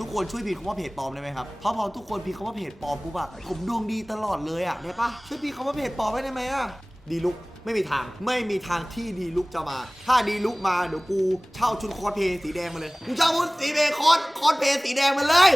ทุกคนช่วยพิมพ์คำว่าเพจปลอมได้ไหมครับเพราะพอทุกคนพิมพ์คำว่าเพจปลอมปุ๊บอะผมดวงดีตลอดเลยอะได้ปะช่วยพิมพ์คำว่าเพจปลอมไว้ได้ไหมอะดีลุกไม่มีทางไม่มีทางที่ดีลุกจะมา ถ้าดีลุกมาเดี๋ยวกูเช่าชุดคอสเพย์สีแดงมาเลยกูเช่าชุดสีเบคอนคอสเพย์สีแดงมาเลย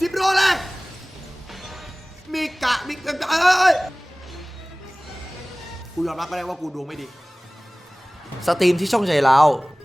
สิบโลเลยมีกะมีกะเอ้ยกูยอมรับก็ได้ว่ากูดวงไม่ดี สตรีมที่ช่องใจเรา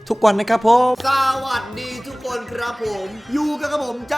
ทุกวันนะครับผม สวัสดีทุกคนครับผม อยู่กับกระผมใจ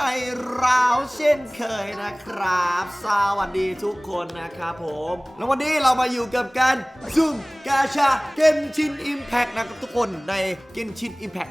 ร้าวเช่นเคยนะครับ สวัสดีทุกคนนะครับผม แล้ววันนี้เรามาอยู่กับการซุ่มกาชาเกนชินอิมแพกนะครับทุกคนในเกนชินอิมแพก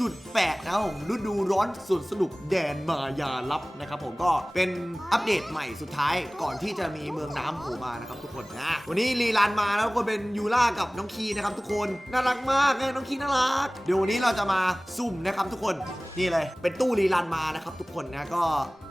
3.8 นะครับผมฤดูร้อนสุดสนุกแดนมายาลับนะครับผมก็เป็นอัปเดตใหม่สุดท้ายก่อนที่จะมีเมืองน้ำโผล่มานะครับทุกคนนะวันนี้รีลันมาแล้วก็เป็นยูล่ากับน้องคีนะครับทุกคนน่ารักมากเลยน้องคีน่ารักเดี๋ยววันนี้เราจะมาซุ่มนะครับทุกคน นี่เลย เป็นตู้รีลันมานะครับทุกคนนะ ก็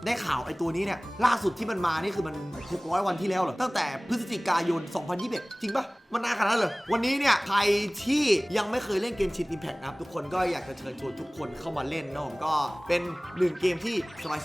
ได้ข่าวไอ้ตัวนี้เนี่ยล่าสุดที่มันมานี่คือมัน600วันที่แล้วเหรอ ตั้งแต่พฤศจิกายน 2021 จริงปะ มันนานขนาดนั้นเลยวันนี้เนี่ยใครที่ยังไม่เคยเล่นเกมชินอิมแพกนะครับ ทุกคนก็อยากจะเชิญชวนทุกคนเข้ามาเล่นนะผมก็เป็นหนึ่งเกมที่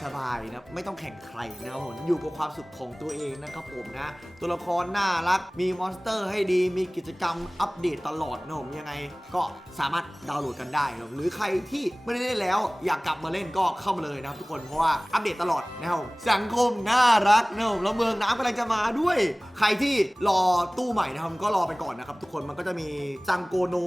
สบายๆนะครับไม่ต้องแข่งใครนะครับผมอยู่กับความสุขของตัวเองนะครับผมนะ ตัวละครน่ารักมีมอนสเตอร์ให้ดีมีกิจกรรมอัปเดตตลอดนะผมยังไงก็สามารถดาวน์โหลดกันได้นะหรือใครที่ไม่ได้เล่นแล้วอยากกลับมาเล่นก็เข้ามาเลยนะครับทุกคนเพราะว่าอัปเดตตลอดนะครับผมสังคมน่ารักนะผมแล้วเมืองน้ำกำลังจะมาด้วย ใครที่รอตู้ใหม่นะครับก็รรอไปก่อนนะครับทุกคนมันก็จะมีจังโกโน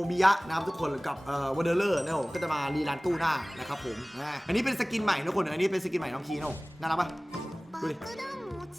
มิยะนะครับทุกคนกับเอ่อวันเดอร์เลอร์นะครับผมก็จะมารีรันตู้หน้านะครับผมอ่าอันนี้เป็นสกินใหม่นะทุกคนอันนี้เป็นสกินใหม่น้องคีนะผมน่ารักปะดูดิ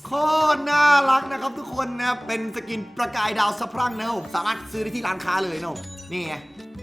โคตรน่ารักนะครับทุกคนนะครับเป็นสกินประกายดาวสะพรั่งนะครับผมสามารถซื้อได้ที่ร้านค้าเลยนะครับผมนี่ไง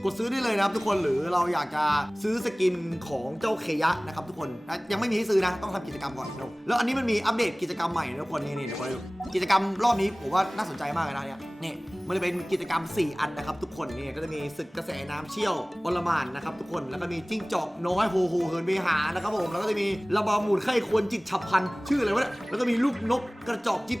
กดซื้อได้เลยนะครับทุกคนหรือเราอยากจะซื้อสกินของเจ้าเคยะนะครับทุกคนนะยังไม่มีให้ซื้อนะต้องทำกิจกรรมก่อนนะครับแล้วอันนี้มันมีอัปเดตกิจกรรมใหม่นะทุกคนนี่นี่เดี๋ยวไปดูกิจกรรมรอบนี้ผมว่าน่าสนใจมากเลยนะเนี่ยนี่มันจะเป็นกิจกรรม 4 อันนะครับทุกคนนี่ก็จะมีศึกกระแสน้ำเชี่ยวอลมานนะครับทุกคนแล้วก็มีจิ้งจอกน้อยโฮโฮเฮินไปหานะครับผมแล้วก็จะมีระบำหมุนไข้ควรจิตฉับพันชื่ออะไรวะเนี่ยแล้วก็มีลูกนกกระจอกจิ๊บ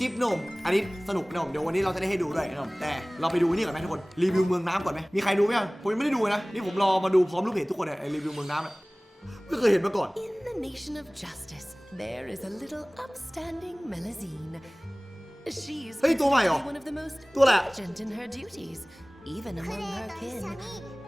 จิ๊บนมอันนี้สนุกนะผมเดี๋ยววันนี้เราจะได้ให้ดูด้วยนะผมแต่เราไปดูนี่ก่อนไหมทุกคนรีวิวเมืองน้ำก่อนไหมมีใครดูไหมยังผมยังไม่ได้ดูเลยนะนี่ผมรอมาดูพร้อมลูกเพจทุกคนเลยไอ้รีวิวเมืองน้ำอะไม่เคยเห็นมาก่อน In the nation of justice, there is a little upstanding Melazine. She's เฮ้ยตัวใหม่เหรอ one of the most ตัวอะไรอะ diligent in her duties, even クレ among ー her と一緒 kin. に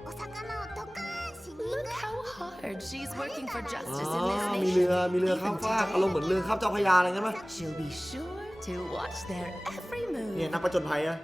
お魚をドカーンしに行 Look く how hard she's working for อ๋ justice อ in this มีเรือ nation. มีเรือข้าม Even ฟากอารมณ์เหมือนเรือข้ามเจ้าพระยาอะไรเงี้ยมั้ย She'll be sure to watch their every เนี่ย move. นักประจนภัยอะ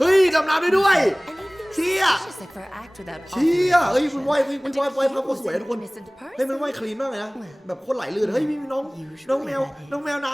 เฮ้ยดำน้ำได้ด้วย Anything Chia. suspicious of her act without เชี่ย offering เฮ้ย protection มันว่ายมันมันว่ายว่ายภาพโคตรสวยอะทุกคน innocent เฮ้ยมันว่าย person. คลีนมากเลยนะแบบโคตรไหลลื่นเฮ้ยมีน้องน้องแมวน้องแมวน้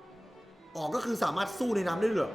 ำอ๋อก็คือสามารถสู้ในน้ำได้เลยเหรอ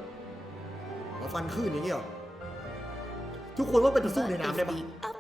อ๋อฟันขึ้นอย่างเงี้ยเหรอทุกคนว่าเป็นจะสู้ But ใน if น้ำได้ปะ the upstanding outlander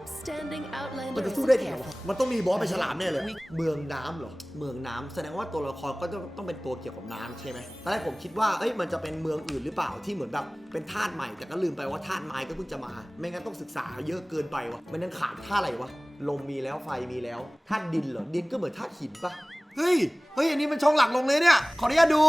มันจะ isn't สู้ได้จริงเหรอ careful, มันต้องมีบอสเป็นฉลามแน่เลย เมืองน้ำเหรอ เมืองน้ำแสดงว่าตัวละครก็ต้องต้องเป็นตัวเกี่ยวกับน้ำใช่ไหมตอนแรกผมคิดว่า เอ้ย มันจะเป็นเมืองอื่นหรือเปล่าที่เหมือนแบบเป็นธาตุใหม่ แต่ก็ลืมไปว่าธาตุไม้ก็เพิ่งจะมา ไม่งั้นต้องศึกษาเยอะเกินไปวะมันยังขาดธาตุอะไรวะ ลมมีแล้วไฟมีแล้ว ธาตุดินเหรอ ดินก็เหมือนธาตุหินปะเฮ้ย เฮ้ย อันนี้มันช่องหลักลงเลยเนี่ย ขออนุญาตดู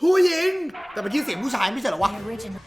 ผู้หญิง แต่เมื่อกี้เสียงผู้ชายไม่ใช่เหรอวะ the original.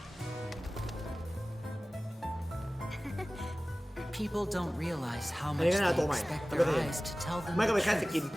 People don't realize how อัน much นี้ก็น่า they ตัวใหม่ expect ไม่ their เคยเห็น eyes to tell them ไม่ก็ the เป็นแค่ส truth. กิน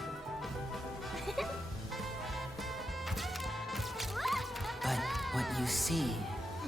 But what you see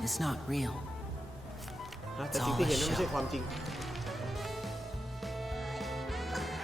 is not real. นะแต่สิ่งที่เห็นนั้นไม่ใช่ความจริง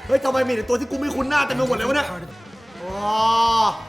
เฮ้ยทำไมมีแต่ตัวที่กูไม่คุ้นหน้าเต็มไปหมดเลยวะเนี่ย Part of- อ๋อ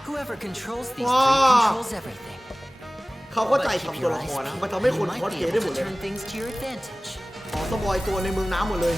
Whoever controls these Wow. three controls everything. เขาเข้า But ใจ keep ทำตัว your ละ eyes ครนะ peeled. มันทำให้คน You คอส might เพ be ลย์ได้ able หมด to เลย turn things to your advantage. อ๋อสปอยตัวในเมืองน้ำหมดเลย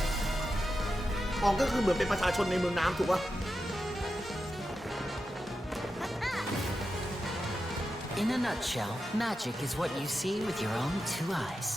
อ๋อก็คือเหมือนเป็นประชาชนในเมืองน้ำถูกปะ In a nutshell, magic is what you see with your own two eyes.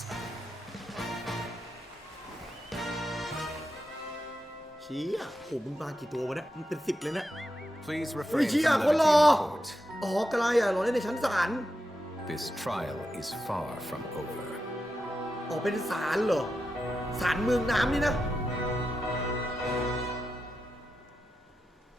เชี้อะโหมึงมากี่ตัววะเนี่ยมันเป็นสิบเลยเนี่ย Please เฮ้ย refrain เชี้ from อะคนร limiting อ report. อ๋อกระไรอะรอเล่นในชั้นศาล This trial is far from over. อ๋อเป็นศาลเหรอ ศาลเมืองน้ำนี่นะ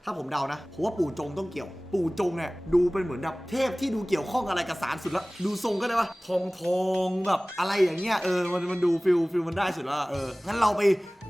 ถ้าผมเดานะผมว่าปู่จงต้องเกี่ยว ปู่จงเนี่ยดูเป็นเหมือนแบบเทพที่ดูเกี่ยวข้องอะไรกับสารสุดละดูทรงก็ได้ปะทองทองแบบอะไรอย่างเงี้ยเออมันมันดูฟิลฟิลมันได้สุดละเอองั้นเราไป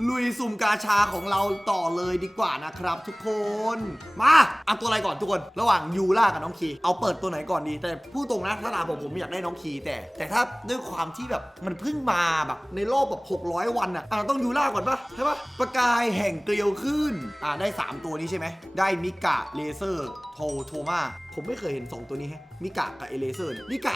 ลุยสุ่มกาชาของเราต่อเลยดีกว่านะครับ ทุกคน มาเอาตัวอะไรก่อนทุกคน ระหว่างยูล่ากับน้องคีเอาเปิดตัวไหนก่อนดี แต่พูดตรงนะถ้าถามผมผมอยากได้น้องคีแต่ แต่ถ้าด้วยความที่แบบมันเพิ่งมาแบบในรอบแบบ600 วันอะอะเราต้องยูล่าก่อนปะใช่ปะประกายแห่งเกลียวขึ้นอ่าได้ 3 ตัวนี้ใช่ไหมได้มิกะเลเซอร์โทโทมาผมไม่เคยเห็น 2 ตัวนี้แฮะมิกะกับเอเลเซอร์เนี่ยมิกะ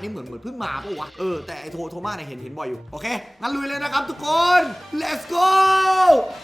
นี่เหมือนเหมือนเพิ่งมาปะวะ เออ แต่ไอโทโทมาเนี่ยเห็นเห็นบ่อยอยู่ โอเค งั้นลุยเลยนะครับทุกคน let's go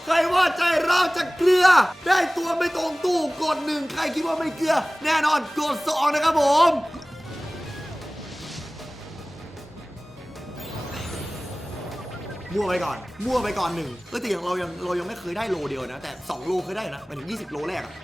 ใครว่าใจเราจะเกลือ ได้ตัวไม่ตรงตู้กดหนึ่งใครคิดว่าไม่เกลือ แน่นอนกดสองนะครับผมมั่วไปก่อน มั่วไปก่อนหนึ่งเออแต่อย่างเรายังเรายังไม่เคยได้โลเดียวนะ แต่ 2 โลเคยได้นะไปถึง 20 โลแรกอะ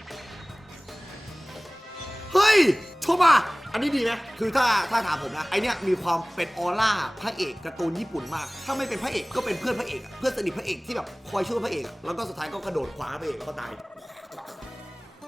เฮ้ยชมาอันนี้ดีไหมคือถ้าถ้าถามผมนะไอเนี้ยมีความเป็นออร่าพระเอกการ์ตูนญี่ปุ่นมาก ถ้าไม่เป็นพระเอกก็เป็นเพื่อนพระเอกอะเพื่อนสนิทพระเอกที่แบบคอยช่วยพระเอกอะแล้วก็สุดท้ายก็กระโดดขวางพระเอกแล้วก็ตาย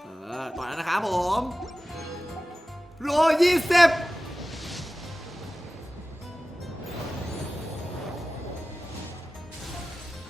เออต่อแล้วนะครับผมโลยี่สิบ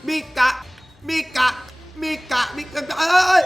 มิกะมิกะมิกะมิกะเอ้ย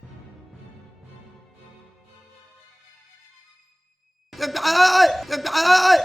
เอ้ยเอ้ยเอ้ยเอ้ย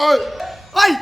เอ้ยเอ้ย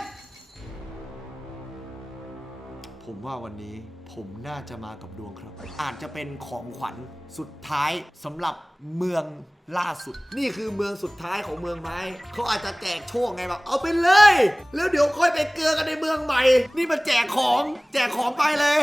ผมว่าวันนี้ผมน่าจะมากับดวงครับ อาจจะเป็นของขวัญสุดท้ายสำหรับเมืองล่าสุด นี่คือเมืองสุดท้ายของเมืองไม้เขาอาจจะแจกโชคไงแบบเอาไปเลย แล้วเดี๋ยวค่อยไปเกลือกันในเมืองใหม่ นี่มันแจกของ แจกของไปเลย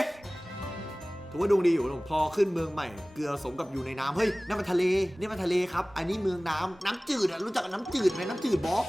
ถือว่าดวงดีอยู่พอขึ้นเมืองใหม่ เกลือสมกับอยู่ในน้ำเฮ้ยนั่นมันทะเลนี่มันทะเลครับ อันนี้เมืองน้ำน้ำจืดอะรู้จักน้ำจืดไหมน้ำจืดบอส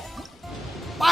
ไป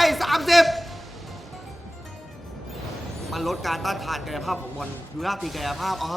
30มันลดการต้านทานกายภาพของบอลดูหน้าตีกายภาพอ๋อ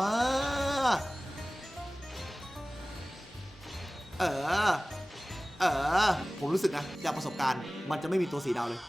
เออ เออ ผมรู้สึกนะจากประสบการณ์ มันจะไม่มีตัวสีดาวเลย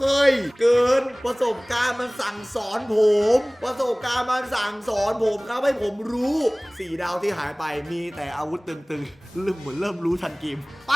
เฮ้ย เกินประสบการณ์มันสั่งสอนผม ประสบการณ์มันสั่งสอนผมครับให้ผมรู้สี่ดาวที่หายไปมีแต่อาวุธตึงๆเริ่มเหมือนเริ่มรู้ทันเกมไป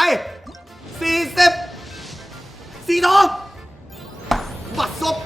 สี่สิบสี่ทองบัดซบ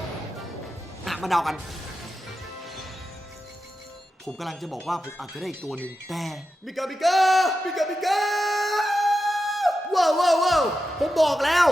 อะมาเดากัน ผมกำลังจะบอกว่าผมอาจจะได้อีกตัวหนึ่งแต่มิกามิกามิกามิกาว้าวว้าวว้าวผมบอกแล้ว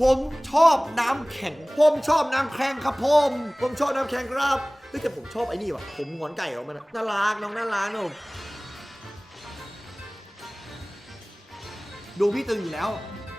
ผมชอบน้ำแข็ง ผมชอบน้ำแข็งครับผม ผมชอบน้ำแข็งครับเฮ้ยแต่ผมชอบไอ้นี่ว่ะ ผมงอนไก่ของมันอะน่ารักน้องน่ารักนะผมดูพี่ตึงอยู่แล้ว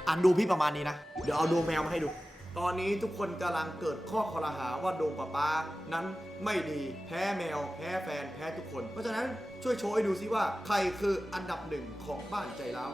อ่านดูพี่ประมาณนี้นะ เดี๋ยวเอาดูแมวมาให้ดู ตอนนี้ทุกคนกำลังเกิดข้อคอรหาว่าโดงป้าป้านั้นไม่ดี แพ้แมว แพ้แฟน แพ้ทุกคน เพราะฉะนั้นช่วยโชว์ให้ดูซิว่าใครคืออันดับหนึ่งของบ้านใจร้าว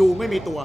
ดูไม่มีตัว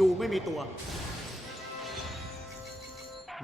ดูไม่มีตัว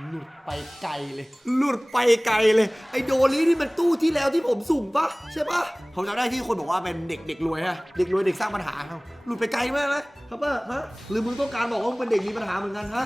หลุดไปไกลเลย หลุดไปไกลเลย ไอโดลีนี่มันตู้ที่แล้วที่ผมสุ่มปะใช่ปะผมจำได้ที่คนบอกว่าเป็นเด็กเด็กรวยฮะ เด็กรวยเด็กสร้างปัญหาครับหลุดไปไกลมากนะครับป้าฮะ หรือมึงต้องการบอกว่ามึงเป็นเด็กมีปัญหาเหมือนกันฮะ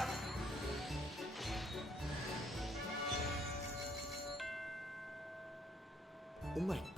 โอ้ my god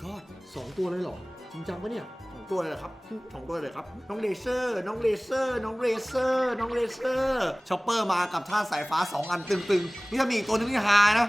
สองตัวเลยเหรอจริงจังปะเนี่ยสองตัวเลยเหรอครับสองตัวเลยเหรอครับ น้องเลเซอร์ น้องเลเซอร์ น้องเลเซอร์ น้องเลเซอร์ชอปเปอร์มากับท่าสายฟ้า 2 อันตึงๆ นี่ถ้ามีอีกตัวนึงนี่ฮานะ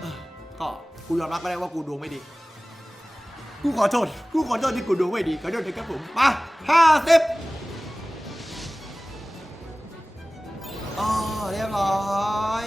เออก็กูยอมรับก็ได้ว่ากูดวงไม่ดี กูขอโทษ กูขอโทษที่กูดวงไม่ดีขอโทษนะครับผม มาห้าสิบอ๋อเรียบร้อย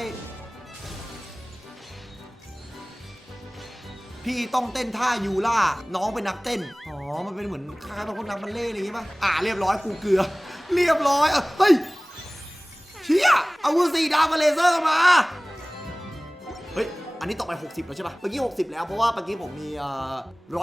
พี่ต้องเต้นท่ายูล่า น้องเป็นนักเต้น อ๋อ มันเป็นเหมือนคล้ายๆบางคนนักบัลเล่ต์อะไรอย่างงี้ป่ะ อ่าเรียบร้อยกูเกลือ เรียบร้อยเออเฮ้ยเชี่ยเอาวุธสีดาวมาเลเซอร์มา เฮ้ย อันนี้ต่อไป 60 แล้วใช่ป่ะ เมื่อกี้ 60 แล้วเพราะว่าเมื่อกี้ผมมีเอ่อ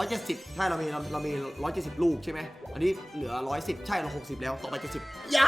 170 ใช่เรามีเราเรามี 170 ลูกใช่ไหม อันนี้เหลือ 110 ใช่เรา 60 แล้ว ต่อไป 70อย่า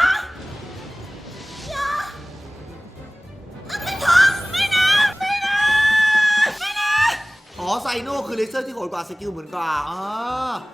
อย่า โน่คือเลเซอร์ที่โหดกว่าสกิลเหมือนกว่าอ่า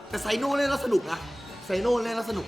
แต่ไซโน่เล่นแล้วสนุกนะไซโน่เล่นแล้วสนุก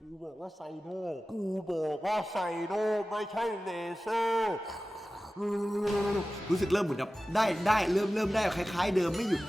กูบอกว่าว่าไซโนกูบอกว่าไซโนไม่ใช่เลเซอร์รู้สึกเริ่มเหมือนแบบได้ได้เริ่มเริ่มได้คล้ายๆ เดิมไม่หยุด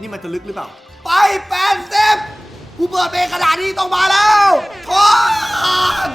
นี่มันจะลึกหรือเปล่า ไปแปดเซฟกูเปิดเพลงขนาดนี้ต้องมาแล้วทอน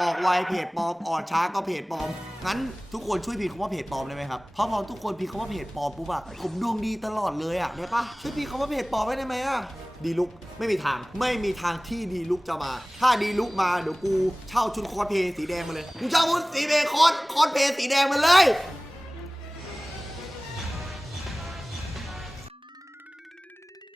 ออกไวเพจปลอมออกช้าก็เพจปลอม งั้นทุกคนช่วยพิมพ์คำว่าเพจปลอมได้ไหมครับ เพราะพอทุกคนพิมพ์คำว่าเพจปลอมปุ๊บอะผมดวงดีตลอดเลยอะได้ปะช่วยพิมพ์คำว่าเพจปลอมไว้ได้ไหมอะดีลุกไม่มีทางไม่มีทางที่ดีลุกจะมา ถ้าดีลุกมาเดี๋ยวกูเช่าชุดคอสเพย์สีแดงมาเลยกูเช่าชุดสีเบคอนคอสเพย์สีแดงมาเลย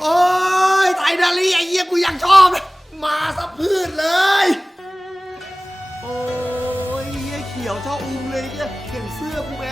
โอ้ ไทยนาลี่ไอ้เหี้ยกูยังชอบ มาสะพืชเลย โอ้ยเหี้ยเขียวชอบอุ้มเลยเนี่ยเห็นเสื้อกูไหม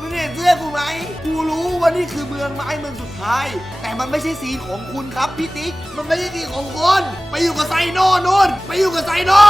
มึงเห็นเสื้อกูไหมกูรู้ว่านี่คือเมืองไม้เมืองสุดท้าย แต่มันไม่ใช่สีของคุณครับพี่ติ๊ก มันไม่ใช่สีของคน ไปอยู่กับไซโน่นู่น ไปอยู่กับไซโน่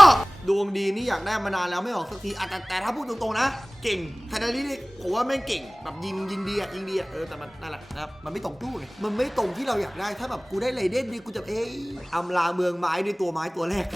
ดวงดีนี่อยากได้มานานแล้วไม่ออกสักทีแต่แต่ถ้าพูดตรงๆนะ เก่งไทนาลีนี่ผมว่าแม่งเก่ง แบบยิงยิงดีอะยิงดีอะเออแต่มันนั่นแหละนะครับมันไม่ตรงตู้ไงมันไม่ตรงที่เราอยากได้ถ้าแบบกูได้ไรเด่นดีกูจะเอ้ยอำลาเมืองไม้ด้วยตัวไม้ตัวแรก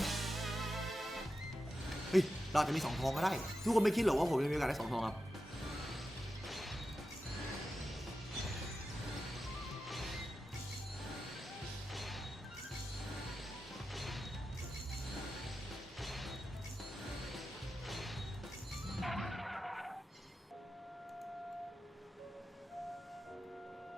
เฮ้ยเราจะมีสองทองก็ได้ ทุกคนไม่คิดเหรอว่าผมจะมีโอกาสได้สองทองครับ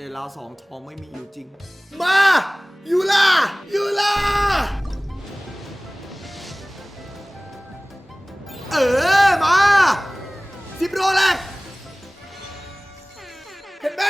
เจลาวสองทองไม่มีอยู่จริง มายูล่ายูล่าเออ มาสิบโรแรกเห็นไหม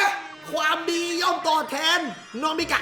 ความดีย่อมตอบแทนนองมิกะ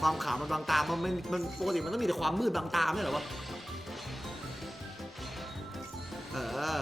ความขาวมันบางตา มันมันมันปกติมันต้องมีแต่ความมืดบางตาไม่ใช่เหรอวะ เออ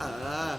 เออ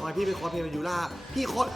ทำไมพี่ไปคอสเพลย์เป็นยูล่าพี่คอส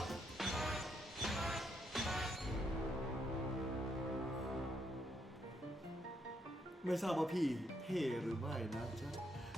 ไม่ทราบว่าพี่เท่หรือไม่นะจ๊ะ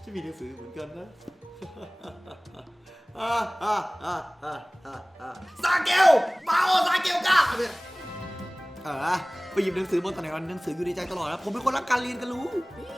จะมีหนังสือเหมือนกันนะอ่าอ่าอ่าอ่าอ่าอ่าซาเกลมาโอซาเกลก้าเนี่ยเออไปหยิบหนังสือบนตำแหน่งหนังสืออยู่ในใจตลอดนะผมเป็นคนรักการเรียนกันรู้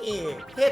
นี่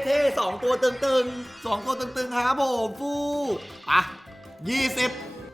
เท่ๆสองตัวตึงๆสองตัวตึงๆครับผมฟูไปะ ยี่สิบ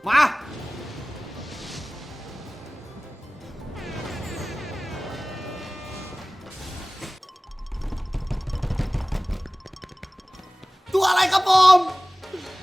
มา ตัวอะไรครับผม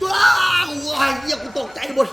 ตัวอ้าวโอ้ยเหี้ยกูตกใจหมด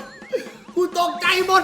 กูตกใจหมด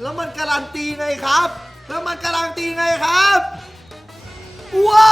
แล้วมันการันตีไงครับ แล้วมันการันตีไงครับว้า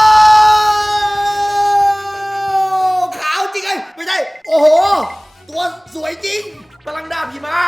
วขาวจริงไงไม่ใช่โอ้โห ตัวสวยจริง พลังดาบหิมะ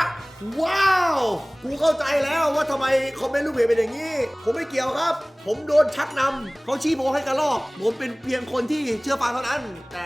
ว้าว กูเข้าใจแล้วว่าทำไมคอมเมนต์ลูกเพจเป็นอย่างนี้ ผมไม่เกี่ยวครับ ผมโดนชักนำเขาชี้โพให้กระลอก ผมเป็นเพียงคนที่เชื่อฟังเท่านั้น แต่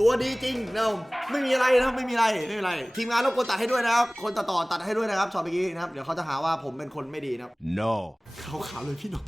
ตัวดีจริงนะไม่มีอะไรนะครับไม่มีอะไรไม่มีอะไร ทีมงานรบกวนตัดให้ด้วยนะครับ คนตัดต่อตัดให้ด้วยนะครับชอบเมื่อกี้นะครับ เดี๋ยวเขาจะหาว่าผมเป็นคนไม่ดีนะครับ no ขาวขาวๆเลยพี่หน้อง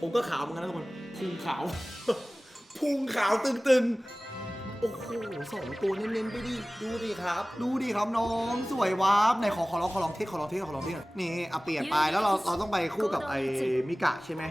ผมก็ขาวเหมือนกันนะทุกคนพุงขาวพุงขาวตึงๆ โอ้โหสองตัวเน้นๆไปดิ ดูดิครับ ดูดิครับน้อง สวยวาบไหนขอขอลองขอลองเทสขอลองเทสขอลองเทสหน่อยนี่อะเปลี่ยนไปแล้วเราเราต้องไปคู่กับไอ้มิกะใช่ไหม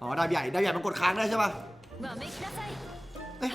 อ๋อดาบใหญ่ดาบใหญ่มันกดค้างได้ใช่ป่ะเอ๊ะ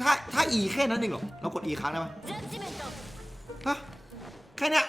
ถ้าถ้า E แค่นั้นเองเหรอเรากด E ค้างได้ไหมฮะแค่เนี้ย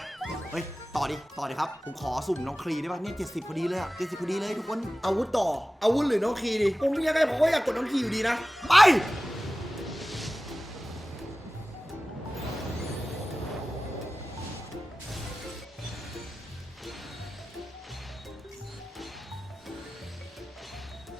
เฮ้ยต่อดิ ต่อดิครับ ผมขอสุ่มน้องครีได้ป่ะเนี่ยเจ็ดสิบพอดีเลยอะเจ็ดสิบพอดีเลยทุกคน อาวุธต่อ อาวุธหรือน้องครีดิผมยังไงผมก็อยากกดน้องครีอยู่ดีนะ ไป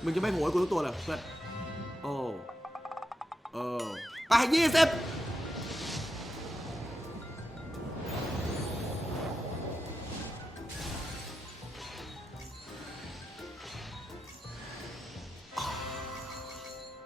มึงจะไม่โผล่ให้กูทุกตัวเลยเพื่อนโอ้เออไปยี่สิบ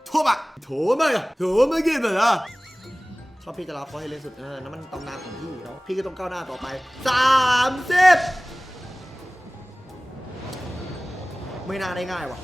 โถมะโถมาอะโถมากินเลยอะชอบพี่จะรับเขาให้เล่นสุดเออนั่นมันตำนานของพี่เนาะพี่ก็ต้องก้าวหน้าต่อไปสามสิบไม่น่าได้ง่ายว่ะ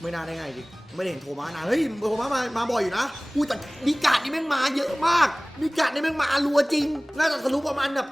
ไม่น่าได้ง่ายสิไม่ได้เห็นโทมัสนะเฮ้ยโทมัสมามาบ่อยอยู่นะกูแต่มิกาดนี่แม่งมาเยอะมากมิกาดนี่แม่งมารัวจริง น่าจะทะลุประมาณแบบ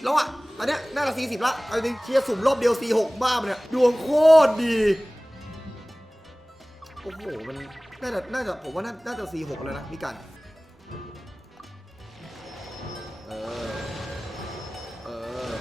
40 แล้วอะตอนเนี้ยน่าจะ40ละเอาจริงเชียร์สุ่มรอบเดียว46บ้ามันเนี่ยดวงโคตรดีโอ้โหมันน่าจะน่าจะผมว่าน่าน่าจะ46แล้วนะมิกาดเออเออ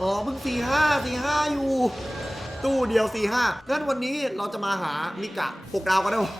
อ๋อเพิ่งสี่ห้าสี่ห้าอยู่ ตู้เดียวสี่ห้างั้นวันนี้เราจะมาหามิกะหกดาวกันได้ปะ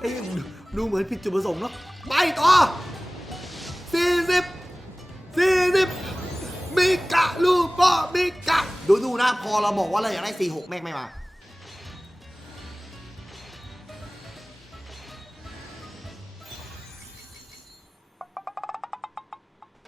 เอ้ดูดูเหมือนผิดจุดประสงค์เนาะไปต่อสี่สิบสี่สิบมิกะลูกพ่อมิกะ ดูดูนะ พอเราบอกว่าเราอยากได้สี่หกแม่งไม่มา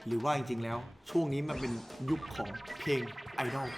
หรือว่าจริงๆแล้ว ช่วงนี้มันเป็นยุคของเพลงไอดอล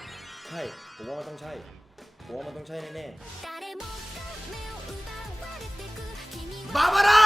ใช่ ผมว่ามันต้องใช่ ผมว่ามันต้องใช่แน่ๆบาบาร่า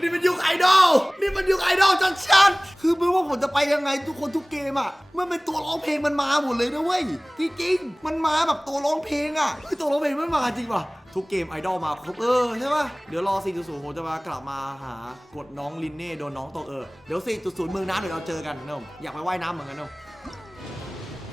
นี่มันยุคไอดอล นี่มันยุคไอดอลชัดๆคือไม่ว่าผมจะไปยังไงทุกคนทุกเกมอะเมื่อเป็นตัวร้องเพลงมันมาหมดเลยนะเว้ยจริงๆมันมาแบบตัวร้องเพลงอะคือตัวร้องเพลงมันมาจริงป่ะทุกเกมไอดอลมาครบเออใช่ป่ะ เดี๋ยวรอ 4.0ผมจะมากลับมาหากดน้องลินเน่โดนน้องโตเออ เดี๋ยว 4.0 เมืองน้ำเดี๋ยวเราเจอกันนะผมอยากไปว่ายน้ำเหมือนกันนะ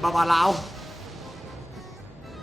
บาบาลาว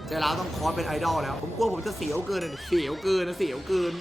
เจร้าวต้องคอสเป็นไอดอลแล้ว ผมกลัวผมจะเสียวเกินเสียวเกินนะเสียวเกิน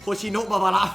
โคชิโนะบาบาลาว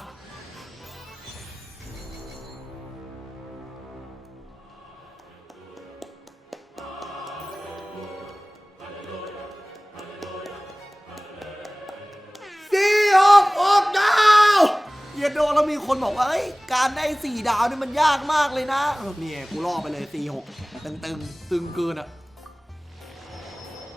คนบอกว่าเอ้ยการได้สี่ดาวนี่มันยากมากเลยนะเออนี่ไงกูล่อไปเลยตีหกตึงตึงๆตึงเกินอะ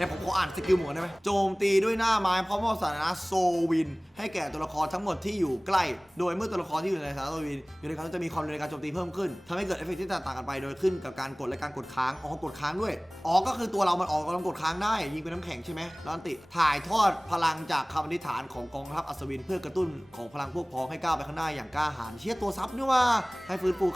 นี่ยผมขออ่านสกิลหมดได้ไหมโจมตีด้วยหน้าไม้พร้อมกับสถานะโซวิน ให้แก่ตัวละครทั้งหมดที่อยู่ใกล้ โดยเมื่อตัวละครที่อยู่ในสถานะโซวิน อยู่ในการจะมีความเร็วในการโจมตีเพิ่มขึ้นทำให้เกิดเอฟเฟกต์ที่แตกต่างกันไป โดยขึ้นกับการกดและการกดค้างอ๋อกดค้างด้วยอ๋อก็คือตัวเรามันออกกำลังกดค้างได้ยิงเป็นน้ำแข็งใช่ไหมแล้วอันติถ่ายทอดพลังจากคำอธิษฐานของกองทัพอัศวิน เพื่อกระตุ้นของพลังพวกพ้องให้ก้าวไปข้างหน้าอย่างกล้าหาญเชี่ยตัวซับนี่ว่าให้ฟื้นฟู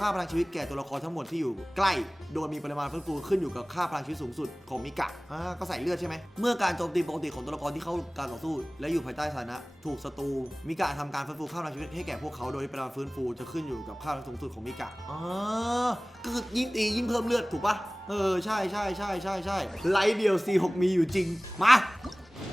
ค่าพลังชีวิตแก่ตัวละครทั้งหมดที่อยู่ใกล้ โดยมีปริมาณฟื้นฟูขึ้นอยู่กับค่าพลังชีวิตสูงสุดของมิกะอ่าก็ใส่เลือดใช่ไหม เมื่อการโจมตีปกติของตัวละครที่เข้าการต่อสู้ และอยู่ภายใต้สถานะ ถูกศัตรูมิกะทำการฟื้นฟูค่าพลังชีวิตให้แก่พวกเขาโดยปริมาณฟื้นฟูจะขึ้นอยู่กับค่าพลังสูงสุดของมิกะอ่าก็คือยิ่งตียิ่งเพิ่มเลือดถูกปะเออใช่ใช่ใช่ใช่ใช่ไลท์เดียว C6 มีอยู่จริงมา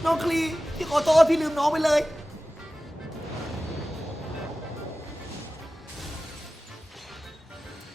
น้องคลีพี่ขอโทษพี่ลืมน้องไปเลย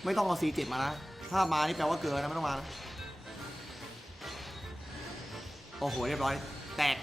ไม่ต้องเอา C7 มานะ ถ้ามานี่แปลว่าเกินนะ ไม่ต้องมานะ โอ้โห เรียบร้อย แตก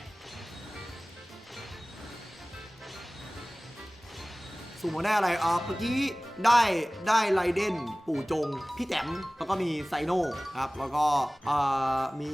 สุ่มาได้อะไรอ่าเมื่อกี้ได้ได้ไรเดนปู่จง พี่แต้มแล้วก็มีไซโน่ครับ แล้วก็อ่ามี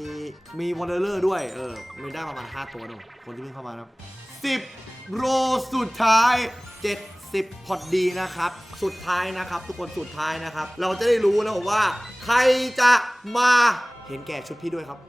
มีวอลเลอร์ด้วย เออมีได้ประมาณ 5 ตัวหนูคนที่เพิ่งเข้ามานะครับ 10 โรสุดท้าย 70 พอดดีนะครับ สุดท้ายนะครับ ทุกคนสุดท้ายนะครับ เราจะได้รู้นะผมว่า ใครจะมาเห็นแก่ชุดพี่ด้วยครับ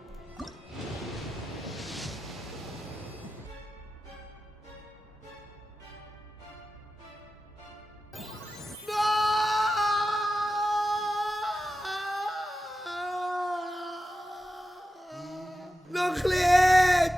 เคลีย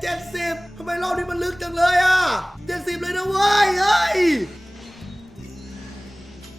เจ็ดสิบทำไมรอบนี้มันลึกจังเลยอะเจ็ดสิบเลยนะเว้ยเฮ้ย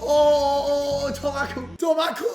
โอ้โอ้โทมาคุโทมาคุ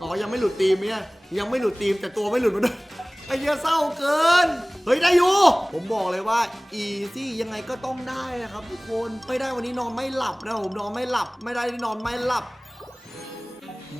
อ๋อยังไม่หลุดตีมเนี่ยยังไม่หลุดตีมแต่ตัวไม่หลุดมาด้วยไอ้เหี้ยเศร้าเกิน เฮ้ยได้อยู่ ผมบอกเลยว่าอีซี่ยังไงก็ต้องได้นะครับทุกคนไม่ได้วันนี้นอนไม่หลับนะผมนอนไม่หลับ ไม่ได้นอนไม่หลับ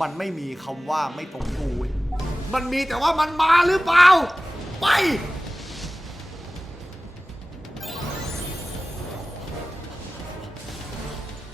มันไม่มีคำว่าไม่ตรงกูเว้ มันมีแต่ว่ามันมาหรือเปล่า ไป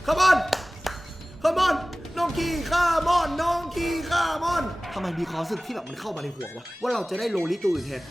ขมอนขมอนน้องขี่ข้ามอน น้องขี่ข้ามอนทำไมมีความรู้สึกที่แบบมันเข้ามาในหัววะ ว่าเราจะได้โลลิตูอื่นแทน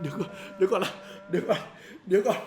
เดี๋ยวก่อนเดี๋ยวก่อนเดี๋ยวก่อนเดี๋ยวก่อน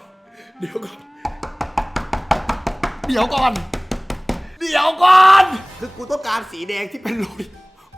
เดี๋ยวก่อนนะเดี๋ยวก่อนเดี๋ยวก่อนเดี๋ยวก่อนเดี๋ยวก่อนเดี๋ยวก่อนคือกูต้องการสีแดงที่เป็นรอย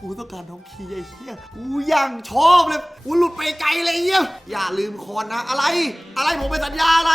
กูต้องการน้องคีไอ้เหี้ยกูยังชอบเลยกูหลุดไปไกลเลยไอ้เหี้ยอย่าลืมคอนนะ อะไร อะไรผมเป็นสัญญาอะไร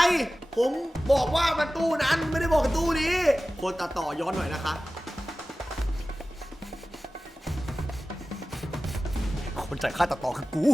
ผมบอกว่ามันตู้นั้นไม่ได้บอกกันตู้นี้ คนตัดต่อย้อนหน่อยนะคะคนจ่ายค่าตัดต่อคือกู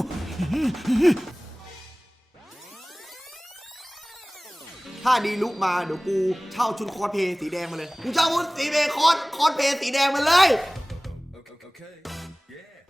ถ้าดีลุกมาเดี๋ยวกูเช่าชุดคอสเพลย์สีแดงมาเลย กูเช่าชุดสีเพลย์คอสคอสเพลย์สีแดงมาเลย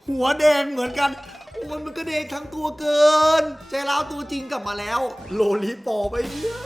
หัวแดงเหมือนกันโอ้ยมันก็แดงทั้งตัวเกิน ใจร้าวตัวจริงกลับมาแล้ว โลลิปอไปเนี่ย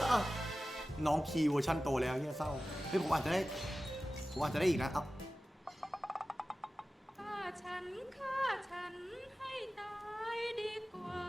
น้องคีเวอร์ชันโตแล้วเนี่ยเศร้าเฮ้ยผมอาจจะได้ผมอาจจะได้อีกนะเอ้าฆ่าฉันฆ่าฉันให้ตายดีกว่า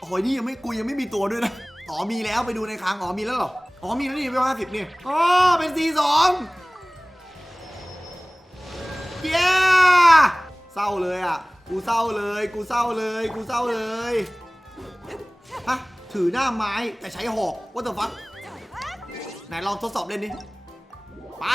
โอ้ยนี่ยังไม่กูยังไม่มีตัวด้วยนะ อ๋อมีแล้วไปดูในคลังอ๋อมีแล้วเหรออ๋อมีแล้วนี่ไปห้าสิบนี่อ๋อเป็นซีสองเย้เศร้าเลยอะ กูเศร้าเลย กูเศร้าเลย กูเศร้าเลยฮะถือหน้าไม้แต่ใช้หอกว่าแต่ฟักไหนลองทดสอบเล่นดิปะ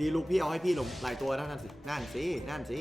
ดีลูกพี่เอาให้พี่หลงหลายตัวนะนั่นสิ นั่นสิ นั่นสิ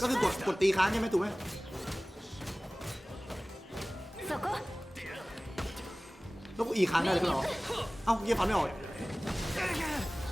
ก็คือกดกดตีค้างใช่ไหมถูกไหม แล้วกูอีครั้งได้เลยเหรอ เอ้าเยี่ยฟันไม่ออก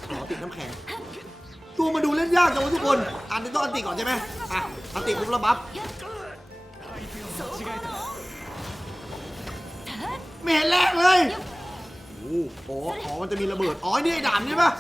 อ๋อติดน้ำแข็ง ตัวมาดูเล่นยากจังวะทุกคน อันนี้ต้องอันติก่อนใช่ไหมอะ อันติปุ๊บแล้วบัฟไม่เห็นแรกเลยโอ้โหอ๋อ มันจะมีระเบิด อ๋อ นี่ไอ้ด่านนี่ปะ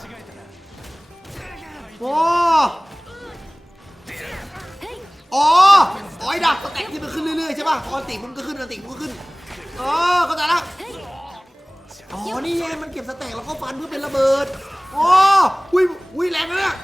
โอ้ อ๋ออ๋อไอ้ดาบสแต็กที่มันขึ้นเรื่อยๆใช่ป่ะพออันติมันก็ขึ้นอันติมันก็ขึ้นอ๋อเข้าใจละอ๋อนี่ไงมันเก็บสแต็กแล้วก็ฟันเพื่อเป็นระเบิดอ๋ออุ้ยอุ้ยแรงนะเนี่ย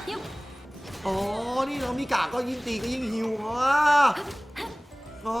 อ๋อนี่เรามีกากก็ยิ่งตีก็ยิ่งฮิวอ๋ออ๋อ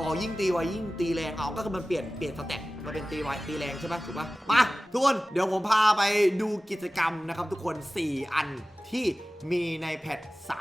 อ๋อยิ่งตีไวยิ่งตีแรงเอาก็คือมันเปลี่ยนเปลี่ยนสแต็กมาเป็นตีไวตีแรงใช่ไหมถูกปะมาทุกคนเดี๋ยวผมพาไปดูกิจกรรมนะครับ ทุกคน 4 อันที่มีในแพท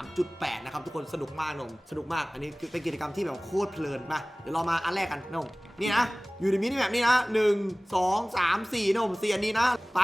3.8 นะครับ ทุกคนสนุกมากนมสนุกมากอันนี้คือเป็นกิจกรรมที่แบบโคตรเพลินมาเดี๋ยวเรามาอันแรกกันนมนี่นะอยู่ในมินิแมปนี่นะ 1 2 3 4นมสี่อันนี้นะไป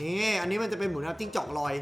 นี่อันนี้มันจะเป็นเหมือนจิ้งจอกลอย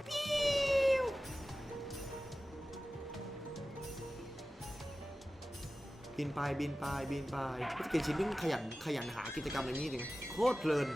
บินไปบินไปบินไปพี่เกนชินนี่ขยันขยันหากิจกรรมอย่างนี้จริงโคตรเพลิน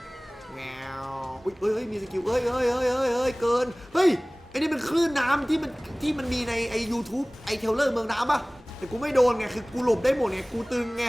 แงวอุ้ยเอ้ยเอ้ยมีสกิลเอ้ยเอ้ยเอ้ยเอ้ยเอ้ยเกินเฮ้ยไอ้นี่มันคลื่นน้ำที่มันที่มันมีในไอยูทูบไอเทเลอร์เมืองน้ำปะแต่กูไม่โดนไงคือกูหลบได้หมดไงกูตึงไง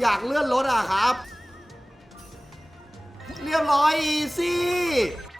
อยากเลื่อนรถอะครับ เรียบร้อยอีซี่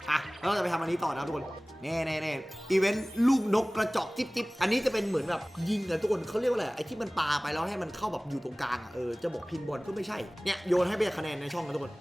อะแล้วเราจะไปทำอันนี้ต่อนะทุกคน แน่แน่แน่อีเวนต์ลูกนกกระจอกจิ๊บจิ๊บอันนี้จะเป็นเหมือนแบบยิงอะทุกคนเขาเรียกว่าอะไรไอ้ที่มันปาไปแล้วให้มันเข้าแบบอยู่ตรงกลางอะเออจะบอกพินบอลก็ไม่ใช่เนี่ยโยนให้ไปคะแนนในช่องนะทุกคน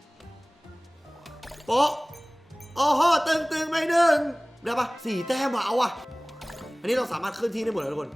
โป๊ะโอ้โหตึงตึงไปหนึ่งได้ปะสี่แต้มว่ะเอาอะอันนี้เราสามารถเคลื่อนที่ได้หมดเลยทุกคน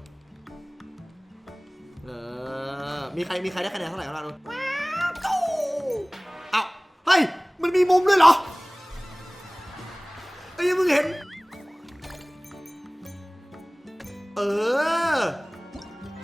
เออมีใครมีใครได้คะแนนเท่าไหร่บ้างทุกคนว้าวจู้เอ้าเฮ้ยมันมีมุมด้วยเหรอไอ้ยังมึงเห็น เออ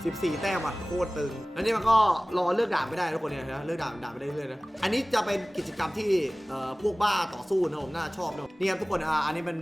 14 แต้มอ่ะโคตรตึง แล้วนี่มันก็รอเลือกด่านไม่ได้ทุกคนเนี่ยนะ เลือกด่านด่านไม่ได้เรื่อยๆนะ อันนี้จะเป็นกิจกรรมที่เอ่อพวกบ้าต่อสู้นะผมน่าชอบนะผมนี่ครับทุกคนอ่ะอันนี้เป็น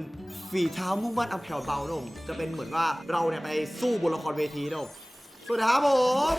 ฝีเท้ามุ่งมั่นอัพแผ่วเบานะผมจะเป็นเหมือนว่าเราเนี่ยไปสู้บนละครเวทีนะผมสวัสดีครับผม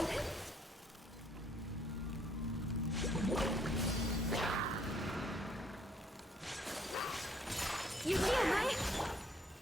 指を前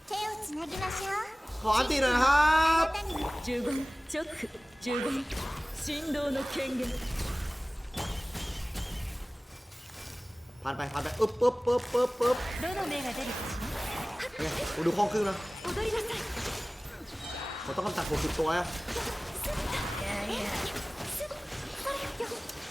手をつなぎましょう ขออันตีหน่อยนะครับ あなたにも呪言直呪言振動の権限 ผ่านไปผ่านไปอึ๊บปึ๊บปึ๊บปึ๊บปึ๊บ どの目が出るかし เนี่ยกูดูคล่องขึ้นนะ ら踊りなさい เขาต้องกำจัดหัวสุดตัวอะ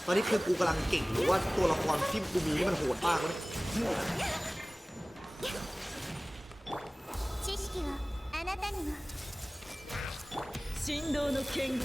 ตอนนี้คือกูกำลังเก่งหรือว่าตัวละครที่กูมีนี่มันโหดมากวะเนี่ย 振動の権限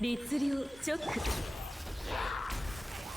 律令直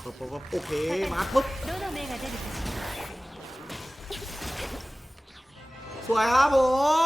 ปึ๊บปึ๊บปึ๊บโอเค มาปุ๊บ どの目が出るかし สวยครับผ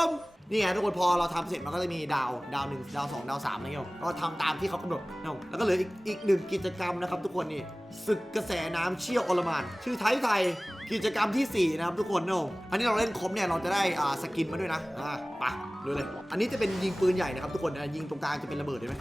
ม นี่ไงทุกคนพอเราทำเสร็จมันก็จะมีดาวดาวหนึ่งดาวสองดาวสามอะไรเงี้ยก็ทำตามที่เขากำหนดนะครับแล้วก็เหลืออีกอีกหนึ่งกิจกรรมนะครับ ทุกคนนี่ศึกกระแสน้ำเชี่ยวอลหมานชื่อไทยไทย กิจกรรมที่ 4 นะครับทุกคนนะครับอันนี้เราเล่นครบเนี่ยเราจะได้อ่าสกินมาด้วยนะอ่าไปดูเลย อันนี้จะเป็นยิงปืนใหญ่นะครับทุกคนนะยิงตรงกลางจะเป็นระเบิดเห็นไหม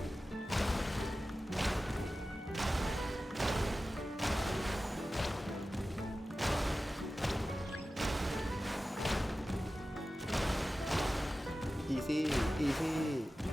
อีซี่อีซี่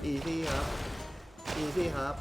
อีซี่ครับอีซี่ครับ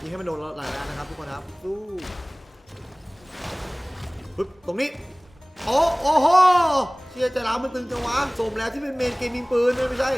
ยิงให้มันโดนหลายนัดนะครับทุกคนครับสู้ปึ๊บตรงนี้ โอ้โอ้โหเชียร์จะร้าวมันตึงจังวะสมแล้วที่เป็นเมนเกมยิงปืนด้วยไม่ใช่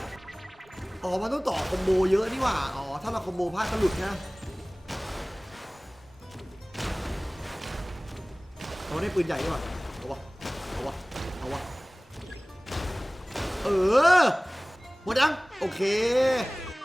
อ๋อมันต้องต่อคอมโบเยอะนี่หว่าอ๋อถ้าเราคอมโบพลาดก็หลุดนะเอาได้ปืนใหญ่ดีกว่าเอาวะเอาวะเอาวะเออหมดยังโอเค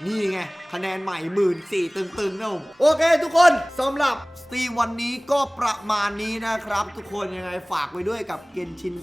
นี่ไง คะแนนใหม่หมื่นสี่ตึงๆนะผมโอเคทุกคนสำหรับ ตรีมวันนี้ก็ประมาณนี้นะครับ ทุกคนยังไงฝากไว้ด้วยกับเกนชิน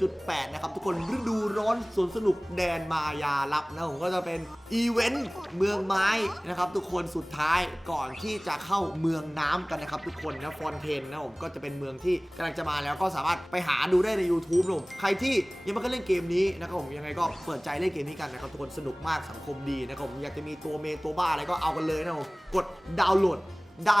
3.8 นะครับ ทุกคนฤดูร้อนสวนสนุกแดนมายาลับนะผมก็จะเป็นอีเวนต์เมืองไม้นะครับทุกคนสุดท้ายก่อนที่จะเข้าเมืองน้ำกันนะครับทุกคนนะฟอนเทนนะผมก็จะเป็นเมืองที่กำลังจะมาแล้วก็สามารถไปหาดูได้ใน YouTube นะผมใครที่ยังไม่เคยเล่นเกมนี้นะครับผมยังไงก็เปิดใจเล่นเกมนี้กันนะครับทุกคนสนุกมากสังคมดีนะครับผมอยากจะมีตัวเมย์ตัวบ้าอะไรก็เอากันเลยนะผมกดดาวน์โหลด ได้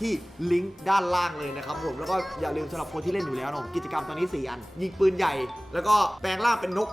ที่ลิงก์ด้านล่างเลยนะครับผมแล้วก็อย่าลืมสำหรับคนที่เล่นอยู่แล้วนะผมกิจกรรมตอนนี้ 4 อัน ยิงปืนใหญ่ แล้วก็แปลงร่างเป็นนก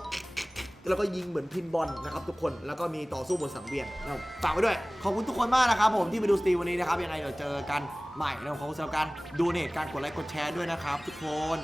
แล้วก็ยิงเหมือนพินบอลนะครับทุกคนแล้วก็มีต่อสู้บนสังเวียนนะครับฝากไว้ด้วย ขอบคุณทุกคนมากนะครับผมที่มาดูสตรีมวันนี้นะครับยังไงเดี๋ยวเจอกันใหม่นะครับขอบคุณสำหรับการดูเนตการกดไลค์กดแชร์ด้วยนะครับทุกคน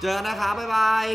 เจอกันนะครับบ๊ายบาย